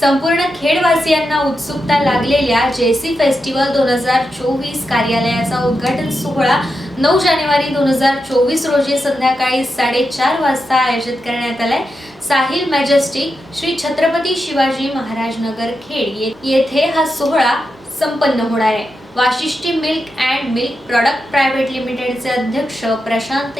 संपूर्ण खेडवासियांना उत्सुकता लागलेल्या जेसी फेस्टिवल दोन हजार चोवीस कार्यालयाचा उद्घाटन सोहळा नऊ जानेवारी दोन हजार चोवीस रोजी संध्याकाळी साडेचार वाजता आयोजित करण्यात आलाय. साहिल मॅजेस्टिक श्री छत्रपती शिवाजी महाराज नगर खेड येथे हा सोहळा संपन्न होणार आहे. Vashishthi milk and milk product private लिमिटेडचे अध्यक्ष प्रशांत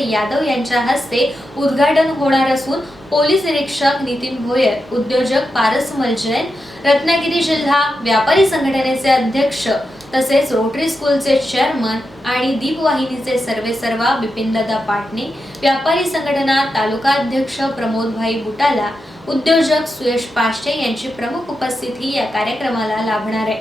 यादव यांच्या हस्ते उद्घाटन होणार असून पोलीस निरीक्षक नितीन भोयर उद्योजक पारस मलजैन रत्नागिरी जिल्हा व्यापारी संघटनेचे अध्यक्ष तसेच रोटरी स्कूलचे चेअरमन आणि दीपवाहिनीचे सर्वेसर्वा बिपिनदादा पाटणे व्यापारी संघटना तालुका अध्यक्ष प्रमोदभाई बुटाला उद्योजक सुयश पाशे यांची प्रमुख उपस्थिती या कार्यक्रमाला लाभणार आहे.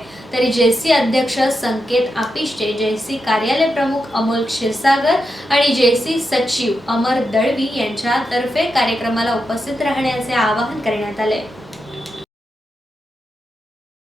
तरी जेसी अध्यक्ष संकेत आपिष्टे जेसी कार्यालय प्रमुख अमोल क्षीरसागर आणि जेसी सचिव अमर दळवी यांच्यातर्फे कार्यक्रमाला उपस्थित राहण्याचे आवाहन करण्यात आले.